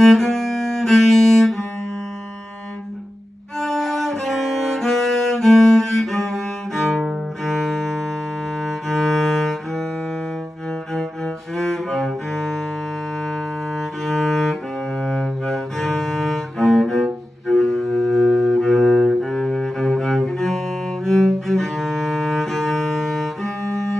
Mm-hmm.